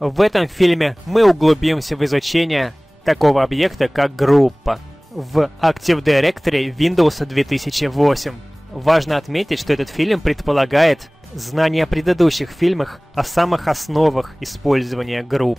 В этом фильме мы углубимся в изучение такого объекта, как группа в Active Directory Windows 2008. Важно отметить, что этот фильм предполагает знание о предыдущих фильмах о самых основах использования групп.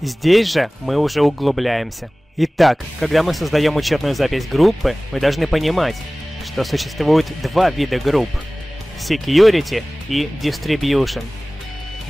Здесь же мы уже углубляемся. Итак, когда мы создаем учетную запись группы, мы должны понимать, что существует два вида групп – Security и Distribution.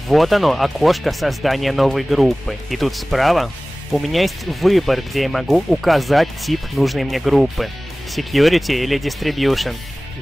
Вот оно, окошко создания новой группы. И тут справа у меня есть выбор, где я могу указать тип нужной мне группы – Security или Distribution.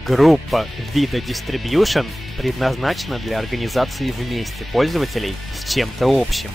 Группа вида Distribution предназначена для организации вместе пользователей с чем-то общим.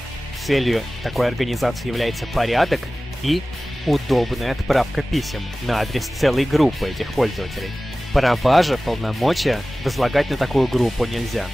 Целью такой организации является порядок и удобная отправка писем на адрес целой группы этих пользователей. Права же полномочия возлагать на такую группу нельзя.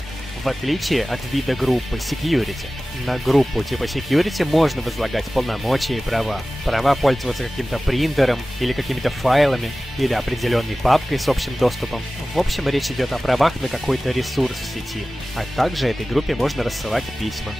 В отличие от вида группы Security. На группу типа Security можно возлагать полномочия и права. Права пользоваться каким-то принтером или какими-то файлами или определенной папкой с общим доступом. В общем, речь идет о правах на какой-то ресурс в сети. А также этой группе можно рассылать письма.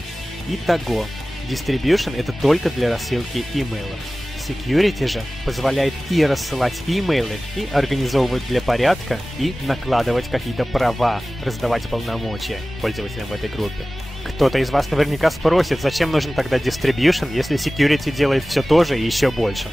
Итого, Distribution — это только для рассылки имейлов. Security же позволяет и рассылать имейлы, и организовывать для порядка, и накладывать какие-то права, раздавать полномочия пользователям в этой группе. Кто-то из вас наверняка спросит, зачем нужен тогда Distribution, если Security делает все то же и еще больше.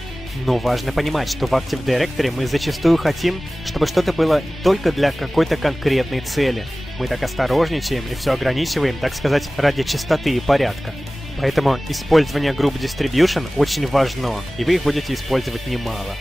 Но важно понимать, что в Active Directory мы зачастую хотим, чтобы что-то было только для какой-то конкретной цели. Мы так осторожничаем и все ограничиваем, так сказать, ради чистоты и порядка. Поэтому использование групп Distribution очень важно, и вы их будете использовать немало.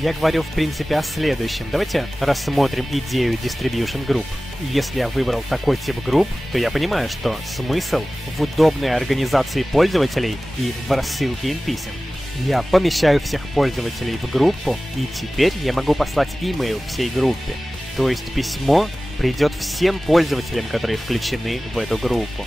Я говорю в принципе о следующем. Давайте рассмотрим идею Distribution Group. Если я выбрал такой тип групп, то я понимаю, что смысл в удобной организации пользователей и в рассылке им писем. Я помещаю всех пользователей в группу, и теперь я могу послать имейл всей группе. То есть письмо придет всем пользователям, которые включены в эту группу.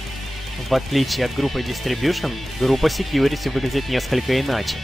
В отличие от группы Distribution, группа Security выглядит несколько иначе.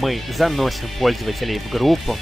Мы заносим пользователей в группу,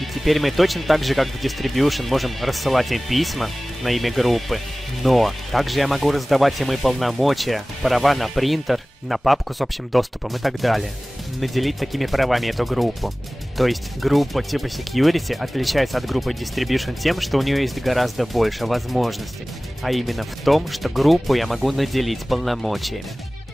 и теперь мы точно так же, как в Distribution, можем рассылать им письма на имя группы. Но также я могу раздавать им и полномочия, права на принтер, на папку с общим доступом и так далее. Наделить такими правами эту группу. То есть группа типа Security отличается от группы Distribution тем, что у нее есть гораздо больше возможностей. А именно в том, что группу я могу наделить полномочиями.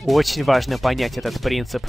Очень важно понять этот принцип,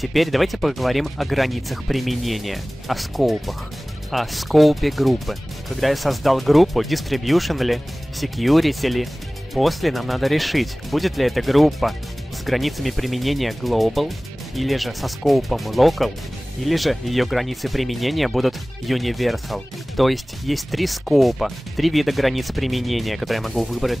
Теперь давайте поговорим о границах применения, о скоупах, о скоупе группы. Когда я создал группу, distribution ли, security ли, после нам надо решить, будет ли эта группа с границами применения global или же со скоупом local или же ее границы применения будут universal. То есть есть три скопа, три вида границ применения, которые я могу выбрать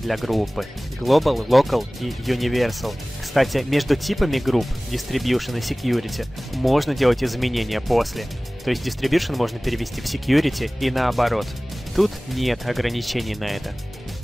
для группы. Global, Local и Universal. Кстати, между типами групп Distribution и Security можно делать изменения после. То есть Distribution можно перевести в Security и наоборот. Тут нет ограничений на это.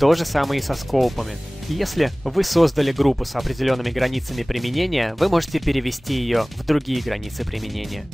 То же самое и со скопами. Если вы создали группу с определенными границами применения, вы можете перевести ее в другие границы применения.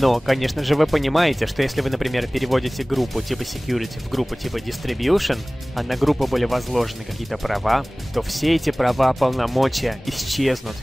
Но, конечно же, вы понимаете, что если вы, например, переводите группу типа Security в группу типа Distribution, а на группу были возложены какие-то права, то все эти права, полномочия исчезнут.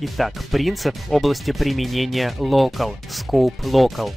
Итак, принцип области применения Local, Scope Local.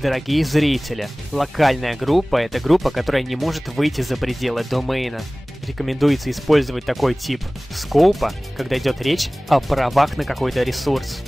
Дорогие зрители, локальная группа — это группа, которая не может выйти за пределы домена рекомендуется использовать такой тип скопа, когда идет речь о правах на какой-то ресурс.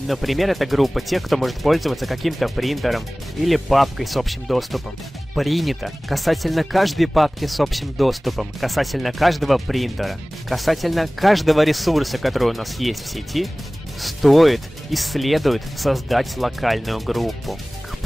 Например, это группа тех, кто может пользоваться каким-то принтером или папкой с общим доступом. Принято касательно каждой папки с общим доступом, касательно каждого принтера, касательно каждого ресурса, который у нас есть в сети, стоит и следует создать локальную группу.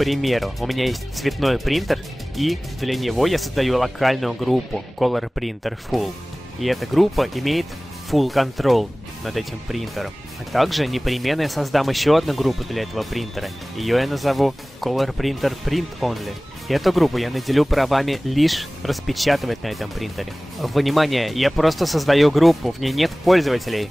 Примеру, у меня есть цветной принтер, и для него я создаю локальную группу Color Printer Full. И эта группа имеет Full Control над этим принтером. А также непременно я создам еще одну группу для этого принтера. Ее я назову Color Printer Print Only. Эту группу я наделю правами лишь распечатывать на этом принтере. Внимание, я просто создаю группу, в ней нет пользователей,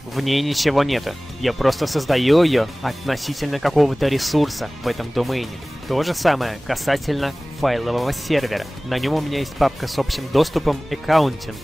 в ней ничего нету. Я просто создаю ее относительно какого-то ресурса в этом домене. То же самое касательно файлового сервера. На нем у меня есть папка с общим доступом Accounting.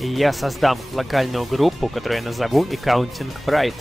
И я создам локальную группу, которую я назову Accounting Pride.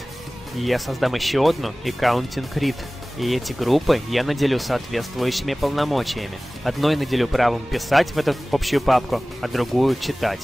И я создам еще одну Accounting Read. И эти группы я наделю соответствующими полномочиями. Одной наделю правом писать в эту общую папку, а другую читать.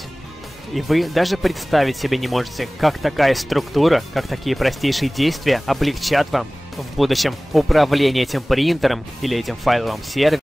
И вы даже представить себе не можете, как такая структура, как такие простейшие действия облегчат вам в будущем управление этим принтером или этим файловым сервером